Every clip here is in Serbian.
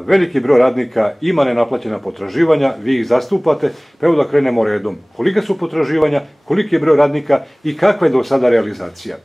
veliki broj radnika ima nenaplaćena potraživanja, vi ih zastupate, pa evo da krenemo redom. Kolika su potraživanja, koliki je broj radnika i kakva je do sada realizacija?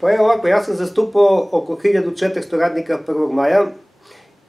Pa evo ovako, ja sam zastupao oko 1400 radnika 1. maja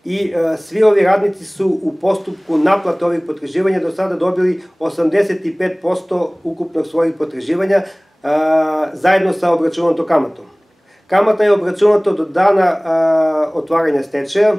i e, svi ovi radnici su u postupku naplate ovih potraživanja do sada dobili 85% ukupnog svojih potraživanja e, zajedno sa obračunatom kamatom. Kamata je obračunata do dana a, otvaranja stečaja.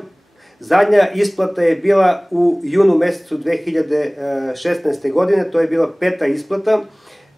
Zadnja isplata je bila u junu mesecu 2016. godine, to je bila peta isplata,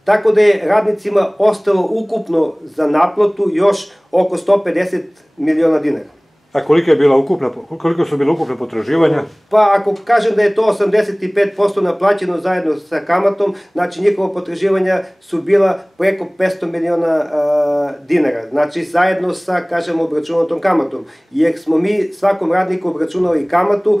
tako da je radnicima ostalo ukupno za naplatu još oko 150 miliona dinara. A kolika je bila ukupna, koliko su bile ukupne potraživanja? Pa ako kažem da je to 85% naplaćeno zajedno sa kamatom, znači njihova potraživanja su bila preko 500 miliona uh, dinara. Znači zajedno sa, kažem, obračunatom kamatom. Jer smo mi svakom radniku obračunali kamatu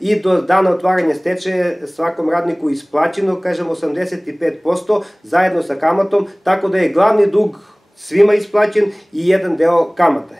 i do dana otvaranja stečaje svakom radniku isplaćeno, kažem, 85% zajedno sa kamatom, tako da je glavni dug svima isplaćen i jedan deo kamata.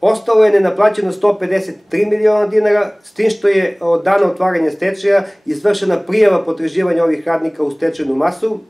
Ostalo je nenaplaćeno 153 miliona dinara, s tim što je od dana otvaranja stečaja izvršena prijava potraživanja ovih radnika u stečajnu masu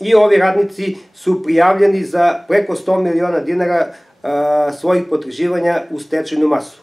i ovi radnici su prijavljeni za preko 100 miliona dinara a, svojih potraživanja u stečajnu masu.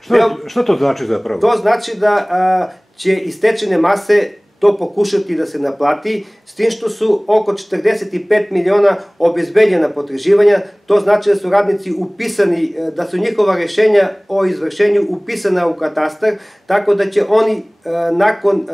Šta, šta to znači zapravo? To znači da a, će iz stečajne mase to pokušati da se naplati, s tim što su oko 45 miliona obezbeljena potraživanja, to znači da su radnici upisani, e, da su njihova rešenja o izvršenju upisana u katastar, tako da će oni e, nakon e,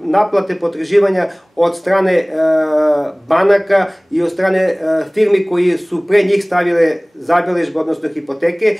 naplate potraživanja od strane banaka i od strane firmi koji su pre njih stavile zabeležbe, odnosno hipoteke,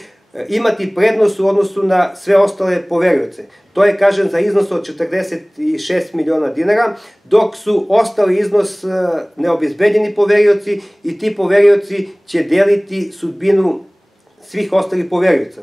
imati prednost u odnosu na sve ostale poverioce. To je, kažem, za iznos od 46 miliona dinara, dok su ostali iznos e, neobezbeđeni poverioci i ti poverioci će deliti sudbinu svih ostalih poverioca.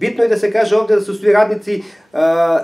Bitno je da se kaže ovde da su svi radnici uh,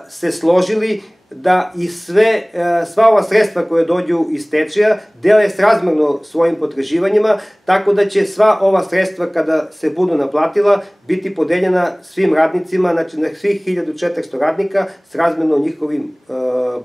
se složili da i sve, e, sva ova sredstva koje dođu iz tečija dele srazmerno svojim potraživanjima, tako da će sva ova sredstva kada se budu naplatila biti podeljena svim radnicima, znači na svih 1400 radnika srazmerno njihovim e,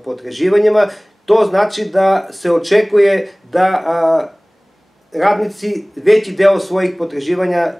potraživanjima. To znači da se očekuje da radnici veći deo svojih potraživanja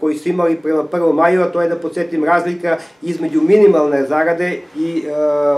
koji su imali prema 1. maju, a to je da podsjetim razlika između minimalne zarade i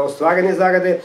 ostvarene zarade,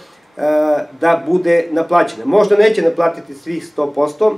da bude naplaćena. Možda neće naplatiti svih 100%,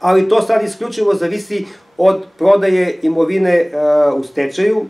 ali to sad isključivo zavisi od prodaje imovine u stečaju.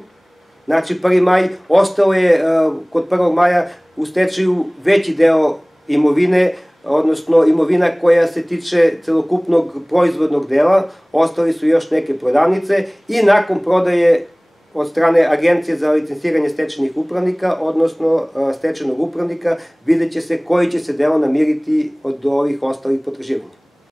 Znači, 1. maj ostao je kod 1. maja u stečaju veći deo imovine, odnosno imovina koja se tiče celokupnog proizvodnog dela, ostali su još neke prodavnice i nakon prodaje od strane Agencije za licenciranje stečenih upravnika, odnosno stečenog upravnika, vidjet će se koji će se deo namiriti od ovih ostalih potraživanja.